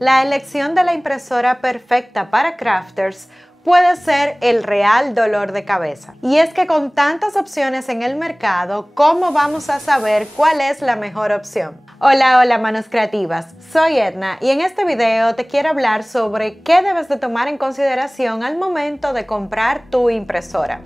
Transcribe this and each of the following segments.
La elección de la impresora perfecta para crafters puede ser el real dolor de cabeza. Y es que con tantas opciones en el mercado, ¿cómo vamos a saber cuál es la mejor opción? Hola, hola manos creativas, soy Edna y en este video te quiero hablar sobre qué debes de tomar en consideración al momento de comprar tu impresora.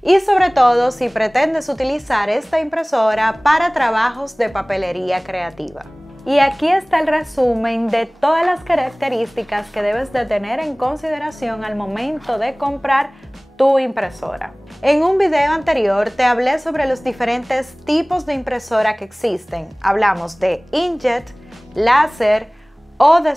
Y sobre todo si pretendes utilizar esta impresora para trabajos de papelería creativa. Y aquí está el resumen de todas las características que debes de tener en consideración al momento de comprar tu impresora. En un video anterior te hablé sobre los diferentes tipos de impresora que existen. Hablamos de inkjet, láser o de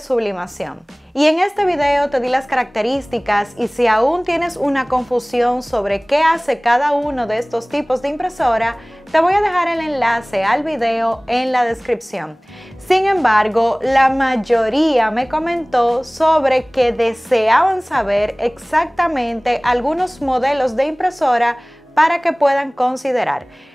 sublimación. Y en este video te di las características y si aún tienes una confusión sobre qué hace cada uno de estos tipos de impresora, te voy a dejar el enlace al video en la descripción. Sin embargo, la mayoría me comentó sobre que deseaban saber exactamente algunos modelos de impresora para que puedan considerar.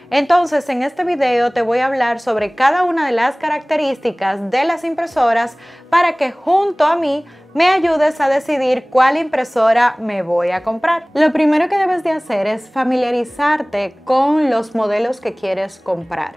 Entonces, en este video te voy a hablar sobre cada una de las características de las impresoras para que junto a mí me ayudes a decidir cuál impresora me voy a comprar. Lo primero que debes de hacer es familiarizarte con los modelos que quieres comprar.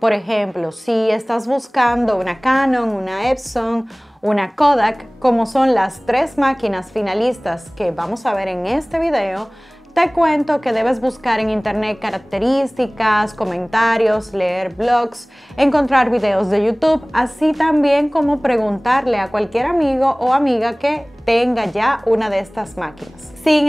Por ejemplo, si estás buscando una Canon, una Epson, una Kodak, como son las tres máquinas finalistas que vamos a ver en este video, te cuento que debes buscar en internet características, comentarios, leer blogs, encontrar videos de YouTube, así también como preguntarle a cualquier amigo o amiga que tenga ya una de estas máquinas. Sin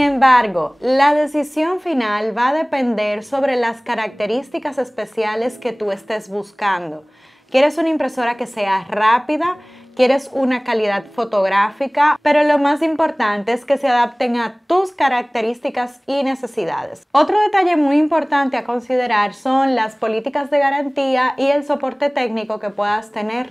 embargo, la decisión final va a depender sobre las características especiales que tú estés buscando. ¿Quieres una impresora que sea rápida? Quieres una calidad fotográfica, pero lo más importante es que se adapten a tus características y necesidades. Otro detalle muy importante a considerar son las políticas de garantía y el soporte técnico que puedas tener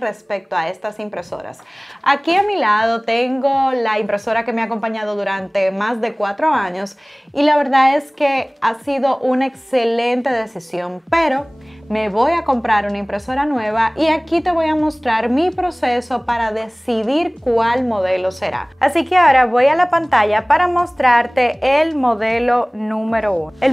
respecto a estas impresoras. Aquí a mi lado tengo la impresora que me ha acompañado durante más de cuatro años y la verdad es que ha sido una excelente decisión, pero me voy a comprar una impresora nueva y aquí te voy a mostrar mi proceso para decidir cuál modelo será. Así que ahora voy a la pantalla para mostrarte el modelo número uno. El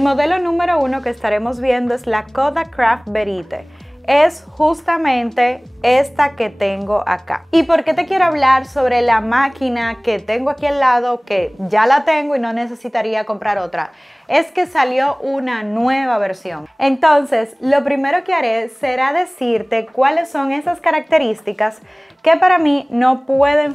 modelo número uno que estaremos viendo es la Kodak Craft Verite es justamente esta que tengo acá. ¿Y por qué te quiero hablar sobre la máquina que tengo aquí al lado, que ya la tengo y no necesitaría comprar otra? Es que salió una nueva versión. Entonces, lo primero que haré será decirte cuáles son esas características que para mí no pueden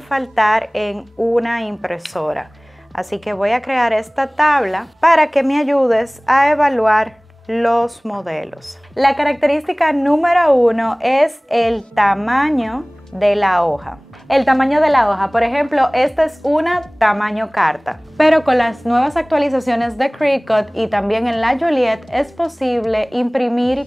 faltar en una impresora. Así que voy a crear esta tabla para que me ayudes a evaluar los modelos. La característica número uno es el tamaño de la hoja. El tamaño de la hoja, por ejemplo, esta es una tamaño carta, pero con las nuevas actualizaciones de Cricut y también en la Juliet es posible imprimir y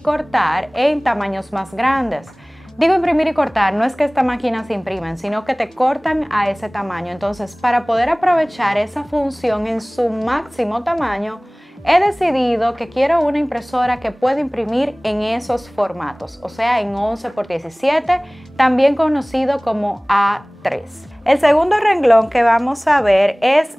cortar en tamaños más grandes. Digo imprimir y cortar, no es que esta máquina se imprimen, sino que te cortan a ese tamaño. Entonces, para poder aprovechar esa función en su máximo tamaño, he decidido que quiero una impresora que pueda imprimir en esos formatos, o sea, en 11 x 17, también conocido como A3. El segundo renglón que vamos a ver es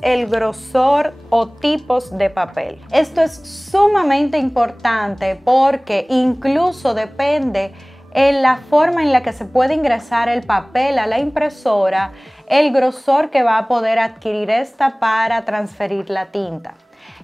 el grosor o tipos de papel. Esto es sumamente importante porque incluso depende en la forma en la que se puede ingresar el papel a la impresora, el grosor que va a poder adquirir esta para transferir la tinta.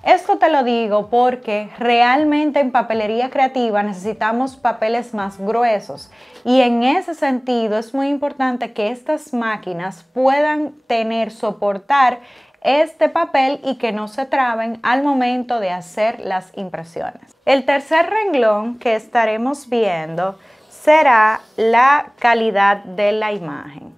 Esto te lo digo porque realmente en papelería creativa necesitamos papeles más gruesos y en ese sentido es muy importante que estas máquinas puedan tener, soportar este papel y que no se traben al momento de hacer las impresiones. El tercer renglón que estaremos viendo será la calidad de la imagen,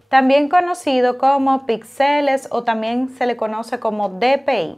también conocido como píxeles o también se le conoce como DPI.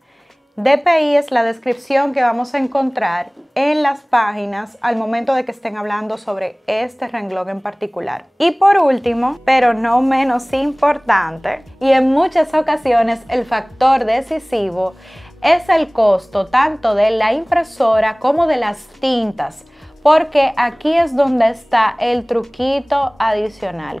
DPI es la descripción que vamos a encontrar en las páginas al momento de que estén hablando sobre este renglón en particular. Y por último, pero no menos importante, y en muchas ocasiones el factor decisivo es el costo tanto de la impresora como de las tintas, porque aquí es donde está el truquito adicional,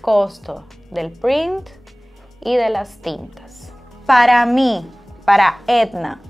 costo del print y de las tintas. Para mí, para Edna,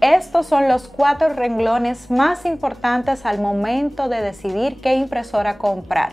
estos son los cuatro renglones más importantes al momento de decidir qué impresora comprar.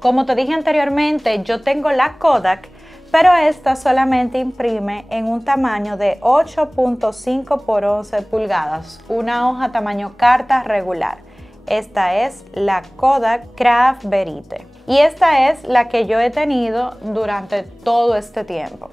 Como te dije anteriormente, yo tengo la Kodak, pero esta solamente imprime en un tamaño de 8.5 por 11 pulgadas, una hoja tamaño carta regular. Esta es la Kodak Craft Verite y esta es la que yo he tenido durante todo este tiempo.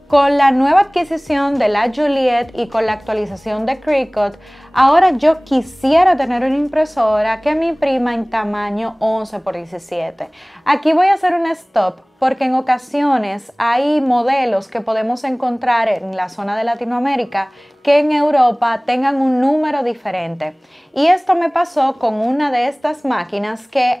Con la nueva adquisición de la Juliet y con la actualización de Cricut, ahora yo quisiera tener una impresora que me imprima en tamaño 11 x 17. Aquí voy a hacer un stop porque en ocasiones hay modelos que podemos encontrar en la zona de Latinoamérica que en Europa tengan un número diferente. Y esto me pasó con una de estas máquinas que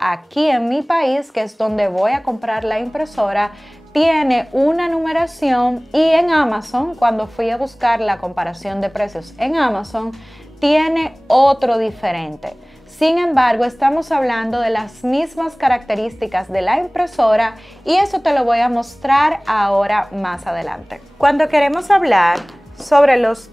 aquí en mi país, que es donde voy a comprar la impresora, tiene una numeración y en Amazon, cuando fui a buscar la comparación de precios en Amazon, tiene otro diferente. Sin embargo, estamos hablando de las mismas características de la impresora y eso te lo voy a mostrar ahora más adelante. Cuando queremos hablar sobre los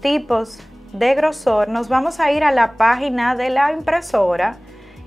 tipos de grosor, nos vamos a ir a la página de la impresora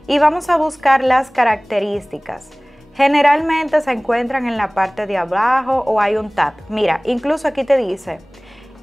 y vamos a buscar las características. Generalmente se encuentran en la parte de abajo o hay un tab. Mira, incluso aquí te dice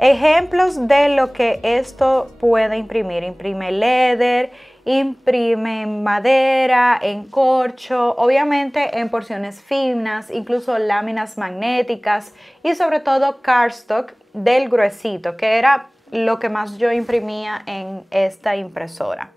ejemplos de lo que esto puede imprimir. Imprime leather, imprime madera, en corcho, obviamente en porciones finas, incluso láminas magnéticas y sobre todo cardstock del gruesito, que era lo que más yo imprimía en esta impresora.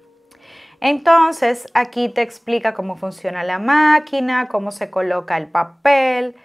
Entonces, aquí te explica cómo funciona la máquina, cómo se coloca el papel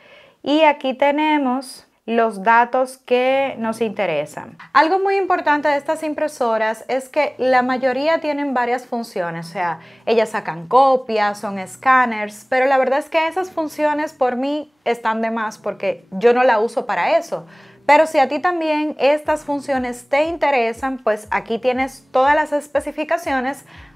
y aquí tenemos los datos que nos interesan. Algo muy importante de estas impresoras es que la mayoría tienen varias funciones, o sea, ellas sacan copias, son escáneres, pero la verdad es que esas funciones por mí están de más porque yo no la uso para eso. Pero si a ti también estas funciones te interesan, pues aquí tienes todas las especificaciones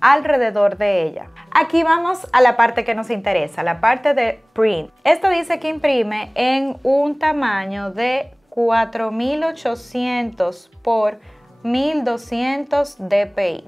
alrededor de ella. Aquí vamos a la parte que nos interesa, la parte de print. Esto dice que imprime en un tamaño de 4800 por 1200 dpi.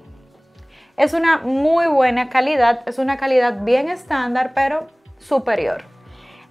Es una muy buena calidad, es una calidad bien estándar, pero superior.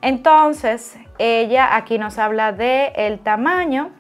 Entonces, ella aquí nos habla de el tamaño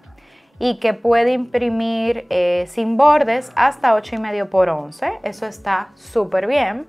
y que puede imprimir eh, sin bordes hasta 8,5 por 11. Eso está súper bien.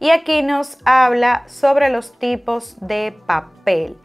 Y aquí nos habla sobre los tipos de papel.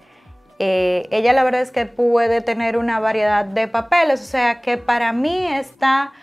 Eh, ella la verdad es que puede tener una variedad de papeles, o sea que para mí está...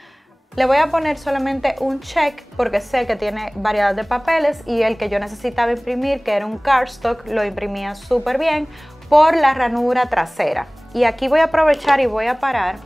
Le voy a poner solamente un check porque sé que tiene variedad de papeles y el que yo necesitaba imprimir, que era un cardstock, lo imprimía súper bien por la ranura trasera. Y aquí voy a aprovechar y voy a parar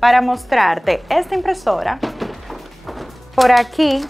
para mostrarte esta impresora. Por aquí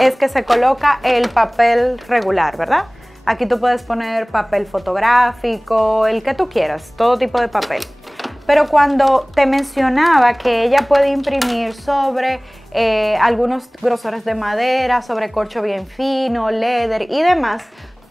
es que se coloca el papel regular, ¿verdad? Aquí tú puedes poner papel fotográfico, el que tú quieras, todo tipo de papel. Pero cuando te mencionaba que ella puede imprimir sobre eh, algunos grosores de madera, sobre corcho bien fino, leather y demás,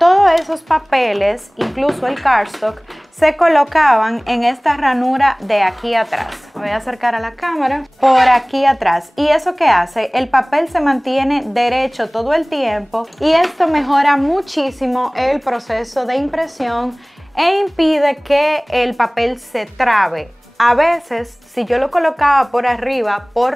todos esos papeles, incluso el cardstock, se colocaban en esta ranura de aquí atrás. voy a acercar a la cámara. Por aquí atrás. ¿Y eso qué hace? El papel se mantiene derecho todo el tiempo y esto mejora muchísimo el proceso de impresión e impide que el papel se trabe. A veces, si yo lo colocaba por arriba por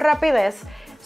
rapidez,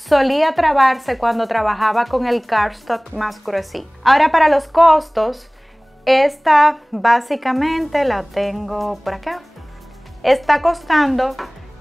solía trabarse cuando trabajaba con el cardstock más gruesito. Ahora para los costos, esta básicamente la tengo por acá. Está costando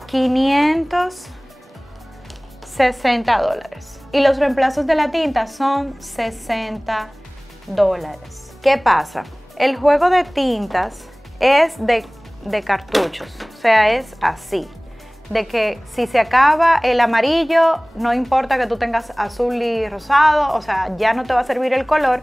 560 dólares. Y los reemplazos de la tinta son 60 dólares. ¿Qué pasa? El juego de tintas es de, de cartuchos, o sea, es así de que si se acaba el amarillo, no importa que tú tengas azul y rosado, o sea, ya no te va a servir el color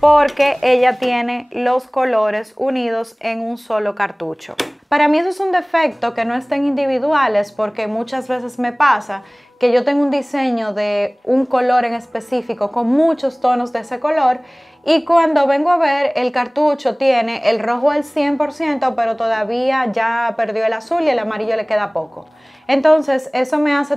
porque ella tiene los colores unidos en un solo cartucho. Para mí eso es un defecto que no estén individuales porque muchas veces me pasa que yo tengo un diseño de un color en específico con muchos tonos de ese color y cuando vengo a ver el cartucho tiene el rojo al 100% pero todavía ya perdió el azul y el amarillo le queda poco. Entonces eso me hace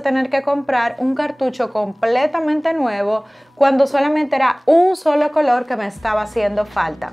tener que comprar un cartucho completamente nuevo cuando solamente era un solo color que me estaba haciendo falta.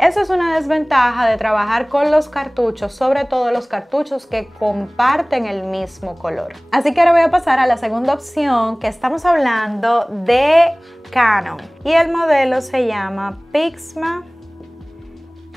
Eso es una desventaja de trabajar con los cartuchos, sobre todo los cartuchos que comparten el mismo color. Así que ahora voy a pasar a la segunda opción que estamos hablando de Canon y el modelo se llama Pixma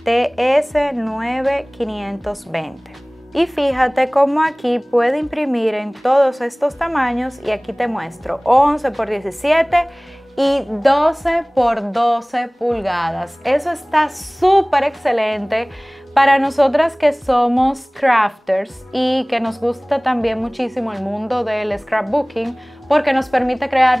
TS9520. Y fíjate cómo aquí puede imprimir en todos estos tamaños y aquí te muestro 11 por 17 y 12 por 12 pulgadas. Eso está súper excelente para nosotras que somos crafters y que nos gusta también muchísimo el mundo del scrapbooking porque nos permite crear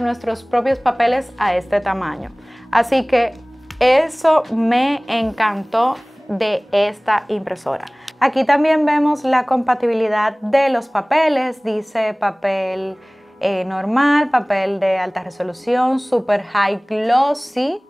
nuestros propios papeles a este tamaño. Así que eso me encantó de esta impresora. Aquí también vemos la compatibilidad de los papeles, dice papel eh, normal, papel de alta resolución, super high glossy,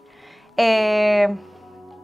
eh,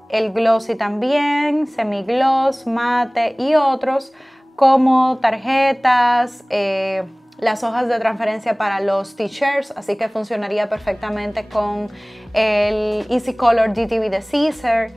el glossy también, semi gloss, mate y otros como tarjetas, eh, las hojas de transferencia para los t-shirts, así que funcionaría perfectamente con el Easy Color DTV de Caesar.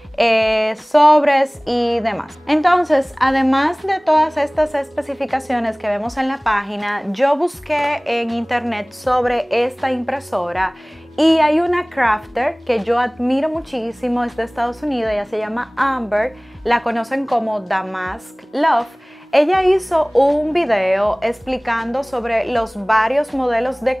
Eh, sobres y demás. Entonces, además de todas estas especificaciones que vemos en la página, yo busqué en internet sobre esta impresora y hay una crafter que yo admiro muchísimo, es de Estados Unidos, ella se llama Amber, la conocen como Damask Love ella hizo un video explicando sobre los varios modelos de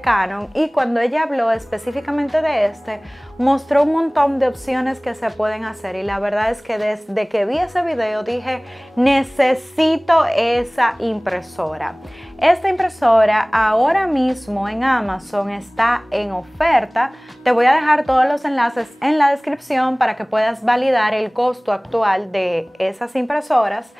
Canon y cuando ella habló específicamente de este, mostró un montón de opciones que se pueden hacer y la verdad es que desde que vi ese video dije, necesito esa impresora. Esta impresora ahora mismo en Amazon está en oferta. Te voy a dejar todos los enlaces en la descripción para que puedas validar el costo actual de esas impresoras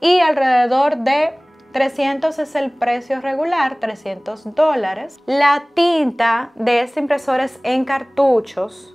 y alrededor de 300 es el precio regular, 300 dólares. La tinta de esta impresora es en cartuchos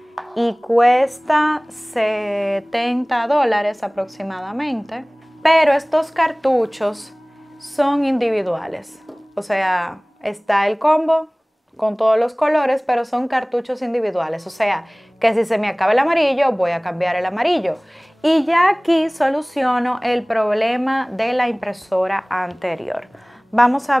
y cuesta 70 dólares aproximadamente. Pero estos cartuchos son individuales. O sea, está el combo con todos los colores, pero son cartuchos individuales. O sea, que si se me acaba el amarillo, voy a cambiar el amarillo. Y ya aquí soluciono el problema de la impresora anterior. Vamos a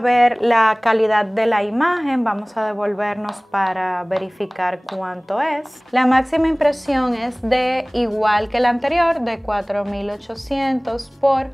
ver la calidad de la imagen, vamos a devolvernos para verificar cuánto es. La máxima impresión es de igual que la anterior, de 4800 por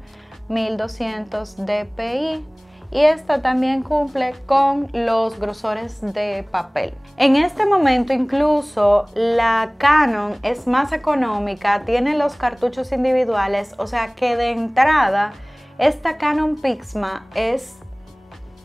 1200 dpi y esta también cumple con los grosores de papel. En este momento incluso la Canon es más económica, tiene los cartuchos individuales, o sea que de entrada esta Canon Pixma es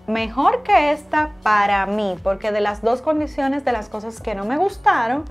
mejor que esta para mí, porque de las dos condiciones de las cosas que no me gustaron,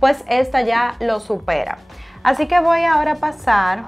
pues esta ya lo supera. Así que voy ahora a pasar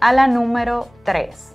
a la número 3,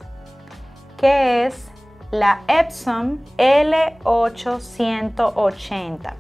que es la Epson L880.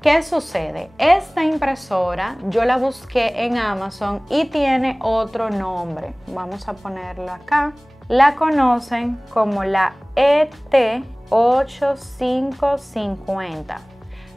¿Qué sucede? Esta impresora yo la busqué en Amazon y tiene otro nombre. Vamos a ponerla acá. La conocen como la ET8550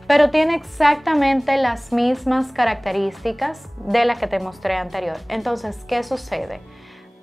pero tiene exactamente las mismas características de la que te mostré anterior. Entonces, ¿qué sucede?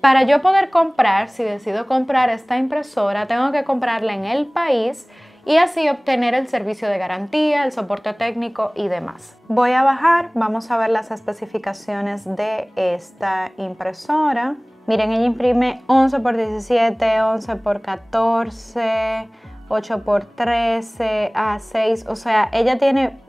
Para yo poder comprar, si decido comprar esta impresora, tengo que comprarla en el país y así obtener el servicio de garantía, el soporte técnico y demás. Voy a bajar, vamos a ver las especificaciones de esta impresora. Miren, ella imprime 11 x 17, 11 x 14, 8 x 13, A6, o sea, ella tiene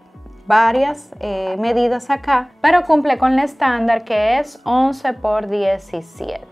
varias eh, medidas acá, pero cumple con el estándar que es 11 x 17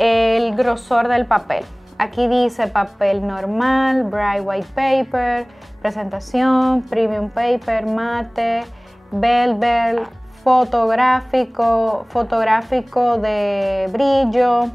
el grosor del papel. Aquí dice papel normal, bright white paper, presentación, premium paper, mate, velvet, fotográfico, fotográfico de brillo,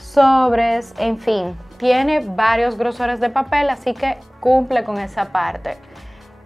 sobres, en fin, tiene varios grosores de papel, así que cumple con esa parte.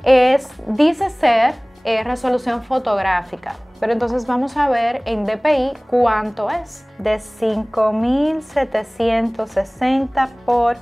Es, dice ser eh, resolución fotográfica, pero entonces vamos a ver en DPI cuánto es. De 5760 por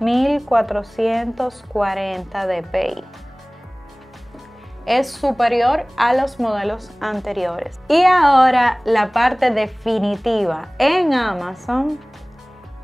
1440 DPI es superior a los modelos anteriores. Y ahora la parte definitiva. En Amazon,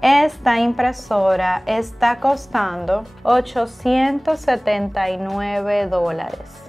esta impresora está costando 879 dólares.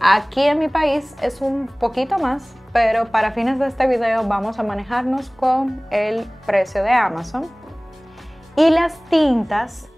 Aquí en mi país es un poquito más, pero para fines de este video vamos a manejarnos con el precio de Amazon. Y las tintas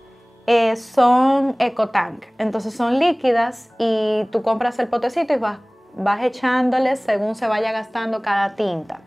eh, son EcoTank, entonces son líquidas y tú compras el potecito y vas, vas echándoles según se vaya gastando cada tinta.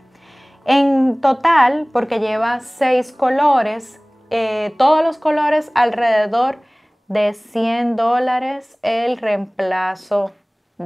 En total, porque lleva seis colores, eh, todos los colores alrededor de 100 dólares el reemplazo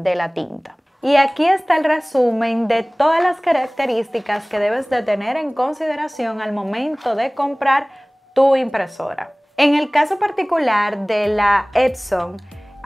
de la tinta. Y aquí está el resumen de todas las características que debes de tener en consideración al momento de comprar tu impresora. En el caso particular de la Epson,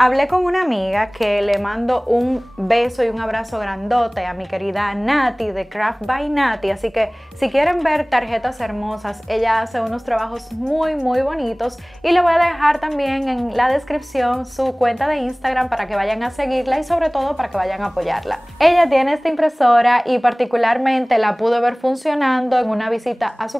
Hablé con una amiga que le mando un beso y un abrazo grandote a mi querida Nati de Craft by Nati. Así que si quieren ver tarjetas hermosas, ella hace unos trabajos muy muy bonitos y le voy a dejar también en la descripción su cuenta de Instagram para que vayan a seguirla y sobre todo para que vayan a apoyarla. Ella tiene esta impresora y particularmente la pude ver funcionando en una visita a su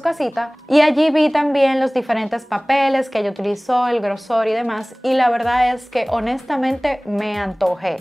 casita y allí vi también los diferentes papeles que ella utilizó, el grosor y demás y la verdad es que honestamente honestamente me antojé.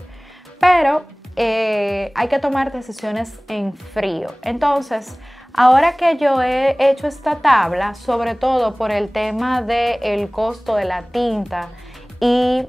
Pero eh, hay que tomar decisiones en frío. Entonces, ahora que yo he hecho esta tabla, sobre todo por el tema del el costo de la tinta y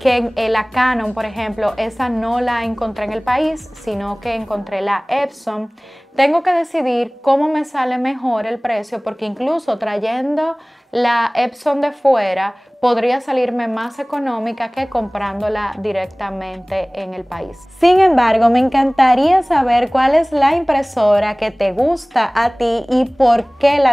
que en la Canon, por ejemplo, esa no la encontré en el país, sino que encontré la Epson. Tengo que decidir cómo me sale mejor el precio, porque incluso trayendo la Epson de fuera podría salirme más económica que comprándola directamente en el país. Sin embargo, me encantaría saber cuál es la impresora que te gusta a ti y por qué la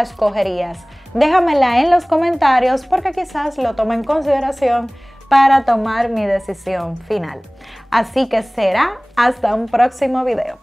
escogerías. Déjamela en los comentarios porque quizás lo tome en consideración para tomar mi decisión final. Así que será hasta un próximo video.